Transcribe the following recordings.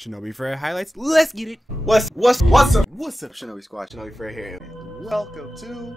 Shinobi Fred highlights. Let's get it. What's what's what's up? What's up, Shinobi Squad? Shinobi Fred here. and Welcome to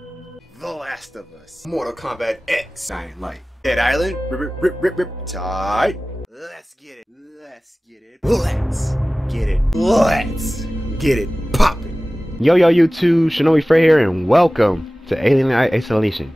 The Last of Us. Mortal Kombat X. Dying Light. Dead Island. Rip rip rip rip. Tight. Let's get it. Let's get it. Let's get it. Let's get it popping. Yo yo YouTube, Shinobi Fred here and welcome to Alien Isolation.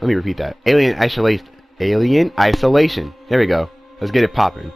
Let me repeat that. Alien Isolation. Alien Isolation. There we go. Let's get it popping.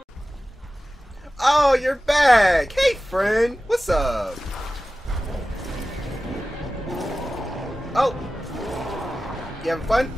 Oh, you're back. Hey, friend. What's up? Oh. You having fun?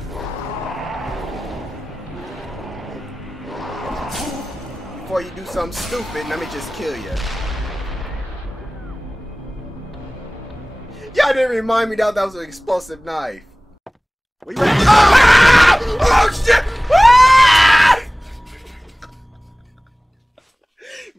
Before you do something stupid, let me just kill you. Y'all didn't remind me that that was an explosive knife. Ready? Ah! Oh shit!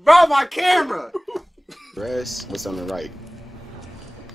Bro, my camera! Press, what's on the right?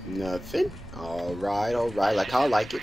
Nothing. Alright, alright, like I like it.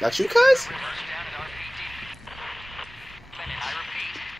That you, cuz?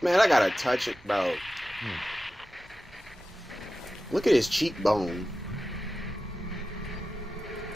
Man, I gotta touch it, bro. Look at his cheekbone.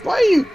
Why are you?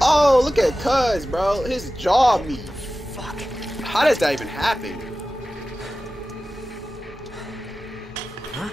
Oh, look at Cuz, bro. His jaw meat. How does that even happen? Huh?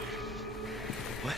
What?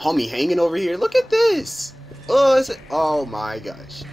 Homie hanging over here. Look at this. Oh, it's a, oh my gosh.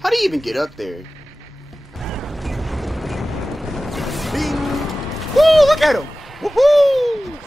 How do you even get up there? Bing. Woo, look at him. Woohoo!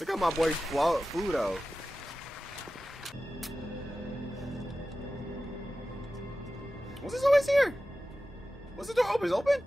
Look at my boy Flo- Was this always here? Was the door always open?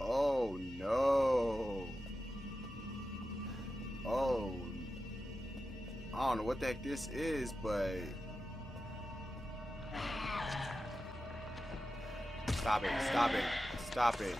Oh no. Oh. I don't know what the heck this is, but. Stop it, stop it, stop it.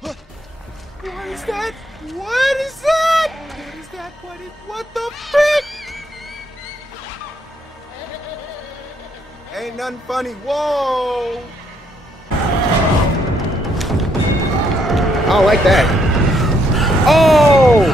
What is that? What is that? What is that? What is. What the frick? Ain't nothing funny. Whoa! I don't like that. Oh!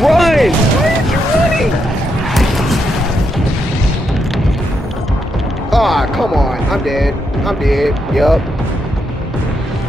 Run! Why are you running? Ah, come on. I'm dead. I'm dead. Yup.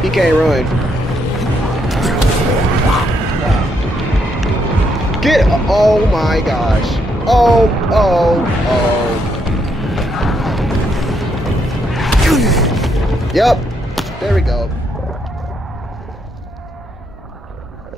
He can't run. Get. Oh my gosh. Oh, oh, oh. Yup. There we go.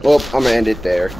Well, I'm gonna end it there.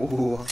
Ooh.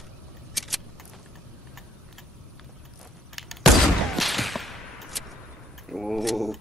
Ooh.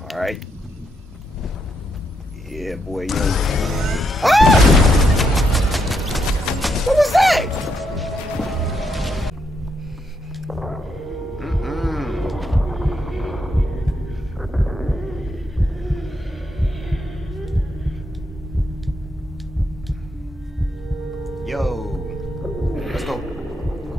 All right. Yeah, boy. Ah!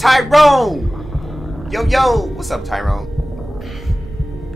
Tyrone! Yo, yo! What's up, Tyrone?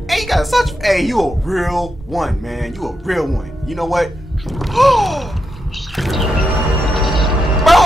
Hey, you got such. Hey, you a real one, man. You a real one. You know what? Bro,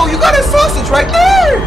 you got a sausage right there!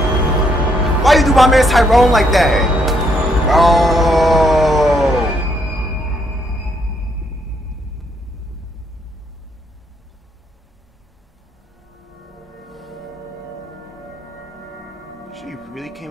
Why you do my man Tyrone like that? Bro.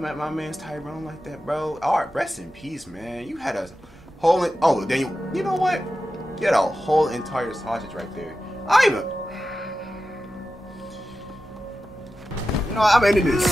At my man's Tyrone like that, bro. Alright, rest in peace, man. You had a whole. In- oh, then you. You know what? You had a whole entire sausage right there. I even. You know? I'm ending this.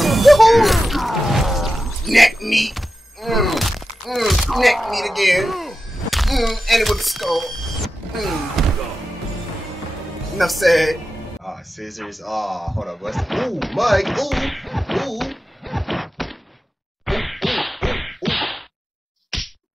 Neck meat. Mm, mm, neck meat again. Mm, and it with the skull. Mm. Enough said. Ah, scissors. Ah, hold up. What's Ooh, Mike. Ooh, ooh.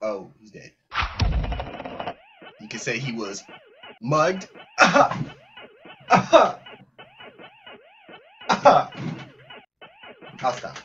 Oh, he's dead. You could say he was mugged. I'll stop.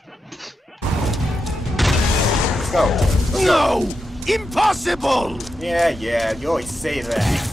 Let's go. Let's go. No! Impossible! Yeah, yeah, you always say that.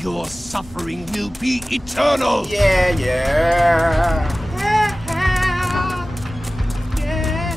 Your suffering will be eternal! Yeah, Yeah, yeah.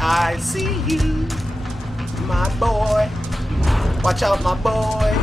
I see you, my boy. Watch out, my boy.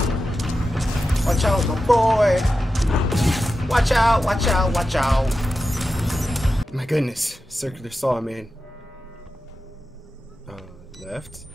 Watch out, my boy. Watch out, watch out, watch out. My goodness, circular saw, man. Uh, left.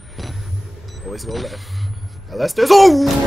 Always go left. Unless there's oh, right.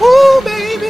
oh baby,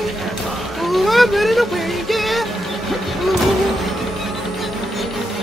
oh I'm running away, yeah. Ooh.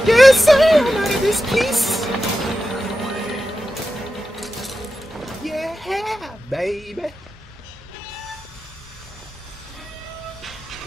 Yes, sir, I'm out of this piece. Baby.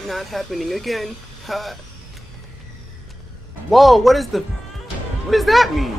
Not happening again. Huh. Whoa, what is the... What does that mean?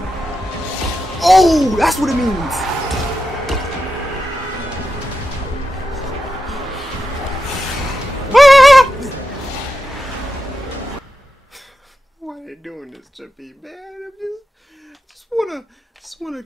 Oh, that's what it means. Ah! Why are they doing this to me, man? I'm just, just wanna, just wanna.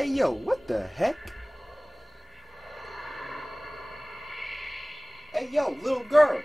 Hey yo, what the heck? Hey yo, little girl.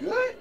You good?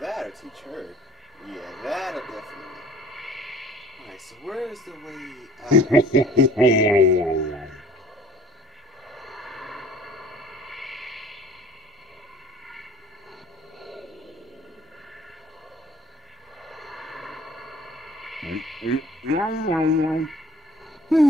That'll teach her. Yeah, that'll definitely. Alright, so where's the way uh, out?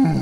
That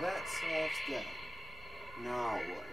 solves that. Now what?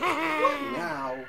what now?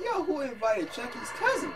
Yo, who invited Chucky's cousin?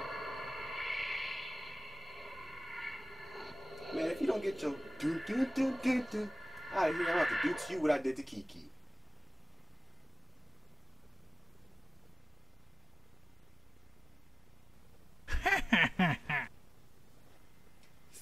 Man, if you don't get your do do do do do out of here, I'm gonna have to do to you what I did to Kiki.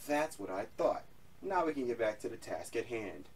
That's what I thought. Now we can get back to the task at hand.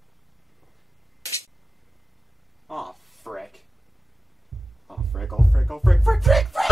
Aw, oh, frick. Oh, frick, oh, frick, oh, frick, frick, frick, frick!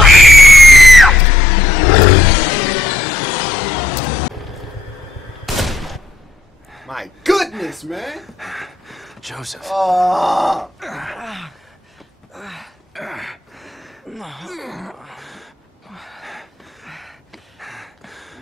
My goodness, man! Joseph. Oh!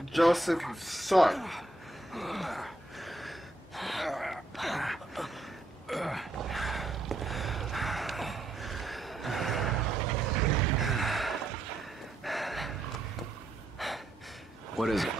Joseph, you son. What is it?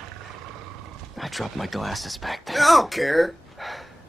I dropped my glasses back there. I don't care.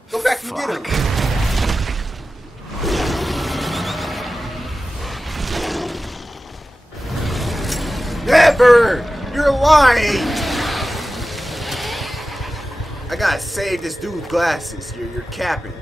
Go back and get him. Never! You're lying! I gotta save this dude's glasses. You're, you're capping.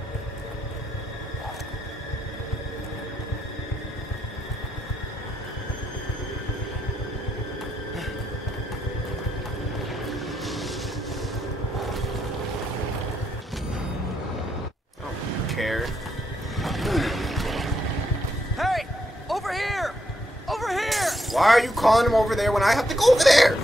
I have to go over there?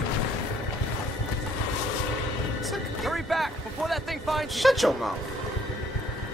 Like- Hurry back before that thing finds you! Shut your mouth.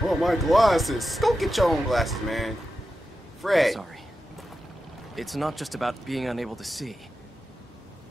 Oh, my glasses. Go get your own glasses, man. Fred. Sorry. It's not just about being unable to see.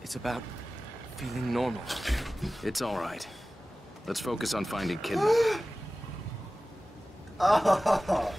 It's about feeling normal. It's all right. Let's focus on finding Kidman. Oh. Ah.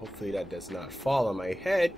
Hopefully that does not fall on my head.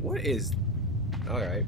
What is Alright.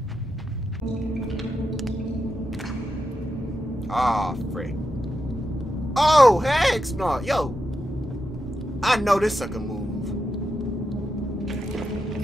Ah, frick. Oh, heck no. Yo. I know this sucker move.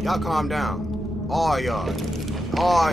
Y'all calm down. All y'all. All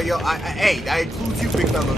y'all. I, I, hey, that includes you, big fella.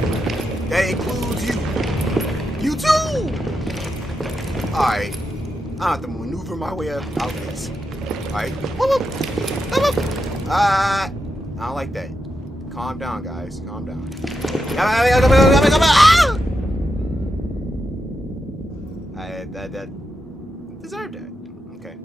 That includes you. You too! Alright. I have to maneuver my way out of this. Alright. Whoop. Uh, I don't like that. Calm down, guys. Calm down. Ah! I, that, that deserved that. Okay.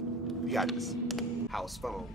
We got this. House phone.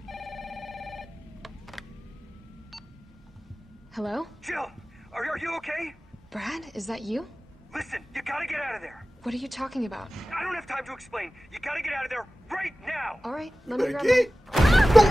Hello? Jill, are, are you okay? Brad, is that you? Listen, you gotta get out of there. What are you talking about? I don't have time to explain. You gotta get out of there right now. All right, let me Better grab get. my...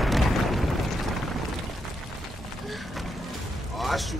Oh, shoot.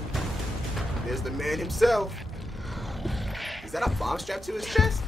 There's the man himself. Is that a bomb strapped to his chest?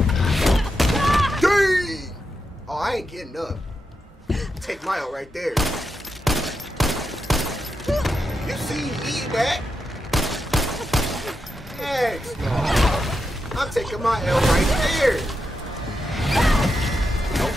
Ah! Dang! Oh, I ain't getting up. Take my L right there. You see me that? Heck no. I'm taking my L right there. Nope.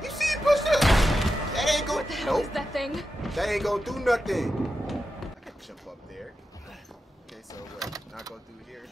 You see it pushed up? That ain't going What the nope. that thing? That ain't gonna do nothing. I can jump up there. Okay, so what? Not go through here.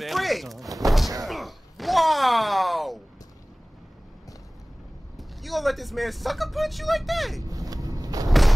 Frank! Wow! You gonna let this man sucker punch you like that?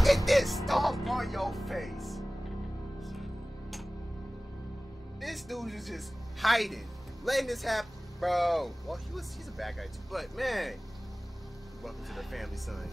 Get this stuff on your face. This dude is just hiding, letting this happen, bro. Well, he was—he's a bad guy too, but man, welcome to the family, son.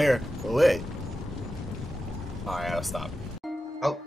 They're lit. Alright, I'll stop. Oh,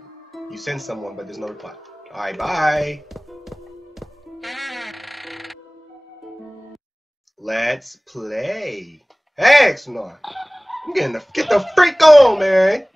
you sent someone, but there's no reply. Alright, bye. Let's play. Heck no. I'm getting the get the freak on, man.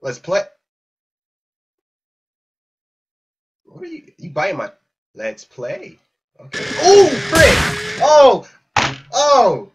Let's play. What are you you biting my let's play. Okay. Oh frick! Oh! Oh!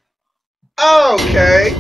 Okay.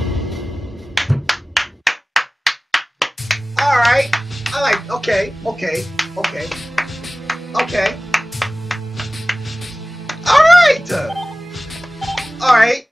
Alright. I like okay, okay, okay. Okay. Alright! Alright. Oh,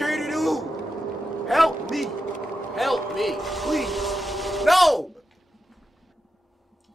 Security dude, help me. Help me, please. No.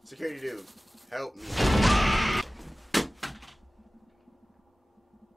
Security dude, help me.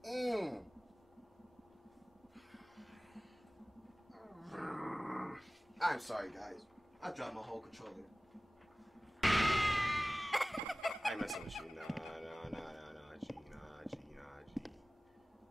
Mm. I'm sorry, guys. I dropped my whole controller. I ain't messing with you. Nah, nah, nah, nah, nah, G, nah, G, nah, G.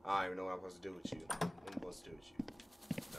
I don't even know what I'm supposed to do with you. I'm supposed to do with you?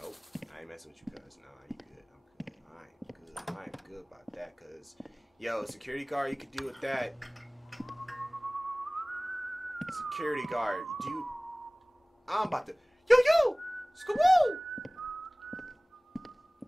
Nope. I ain't messing with you, cuz. Nah, you good. I'm good. I ain't good. I good about that, cuz. Yo, security guard, you could deal with that. Security guard, do you... I'm about to... Yo, yo! Skawoo!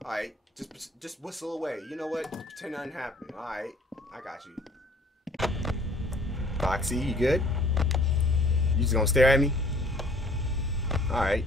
Alright, just just whistle away. You know what? Pretend nothing happened. Alright, I got you. Foxy, you good? You just gonna stare at me? Alright.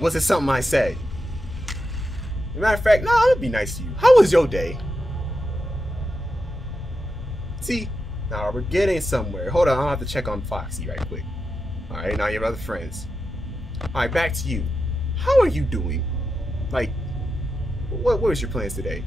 Was it something I said? Matter of fact, no, I'm gonna be nice to you. How was your day? See, now we're getting somewhere. Hold on, I'll have to check on Foxy right quick. Alright, now your other friends. Alright, back to you. How are you doing? Like, What, what was your plans today?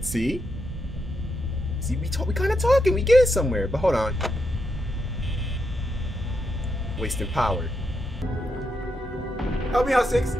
See? See, we talk, we kind of talking, we get somewhere, but hold on. Wasting power. Help me out, Six.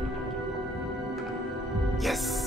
Yes!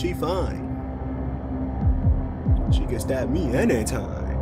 She fine. She can stab me anytime.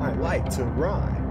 I like to rhyme.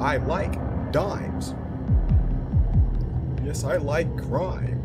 I like dimes. Yes, I like crime.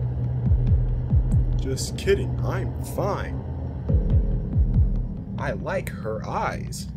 Just kidding, I'm fine. I like her eyes.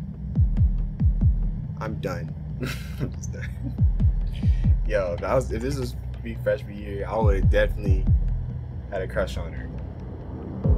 I'm done. Yo, I was, if this was freshman year, I would have definitely had a crush on her.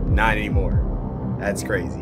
Not anymore. That's crazy.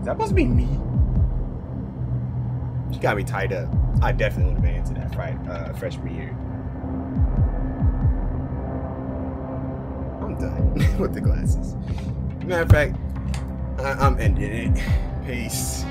Is that to be me? She got me tied up. I definitely would have been into that fright, uh, freshman year. I'm done with the glasses. Matter of fact, I- I'm ending it. Peace.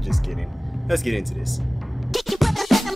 I'm just kidding. Let's get into this.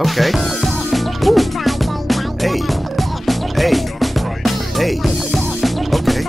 Okay. Ooh. Hey. Hey. Hey. Okay.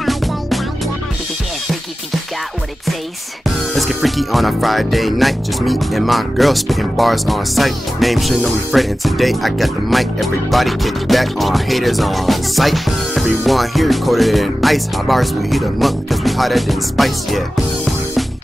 Let's get freaky on a Friday night. Just me and my girl spitting bars on site. Name Shinobi Fred, and today I got the mic. Everybody kick back on haters on sight. Everyone here coated in ice. Hot bars we heat 'em up because we hotter than spice. Yeah.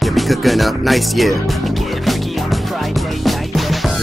Yeah, we cooking up nice. Yeah.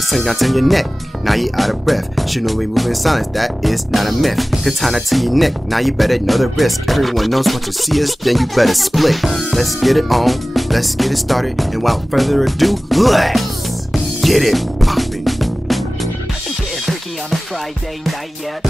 Down to your neck. Now you out of breath. We move in silence. That is not a myth. Katana to your neck. Now you better know the risk. Everyone knows once you see us, then you better split. Let's get it on. Let's get it started. And without further ado, let's get it popping. Getting freaky on a Friday night yet.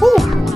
Woo.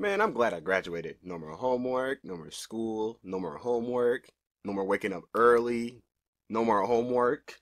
Man, I'm glad I graduated. No more homework, no more school, no more homework, no more waking up early, no more homework.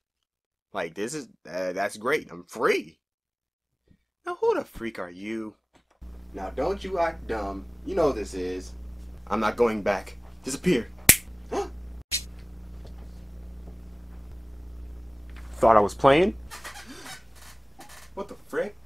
Like this is uh, that's great. I'm free. Now who the freak are you? Now don't you act dumb. You know this is. I'm not going back. Disappear. Thought I was playing? What the frick?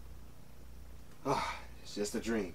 Ah, it's just a dream.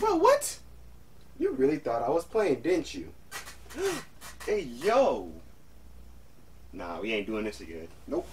Well, what? You really thought I was playing, didn't you? hey, yo! Nah, we ain't doing this again. Nope.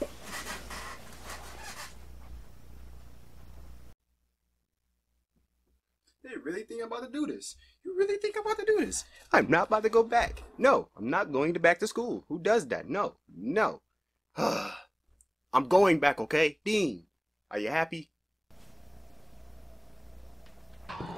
They really think I'm about to do this. You really think I'm about to do this? I'm not about to go back. No, I'm not going to back to school. Who does that? No, no. I'm going back, okay? Dean, are you happy?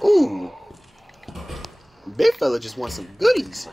Ooh. Big fella just wants some goodies.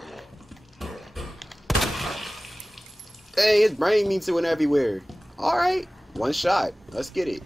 Hey, his brain means it went everywhere. Alright, one shot. Let's get it.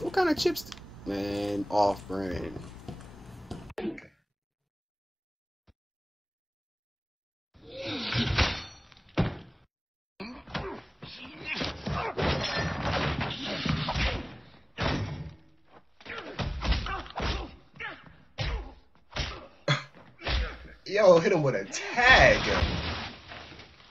What kind of chips? Man, off brand. Yo, hit him with a tag.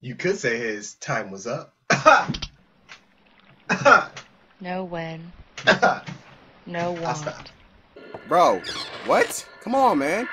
You could say his time was up. No when. No I want. Bro, what? Come on, man.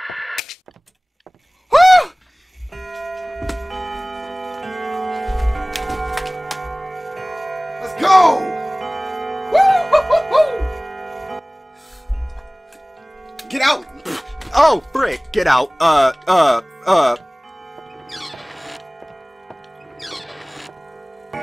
Get out. Uh, uh, uh.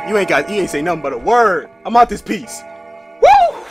You ain't got. You ain't say nothing but a word. I'm out this piece. Woo!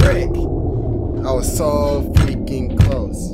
Frick! I was so freaking close.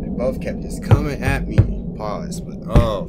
They both kept just coming at me. Pause, but oh.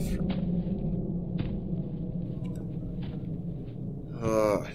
Oh.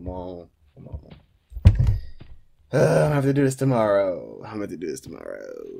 Come on. come on. Uh, I'm gonna have to do this tomorrow. I'm gonna have to do this tomorrow.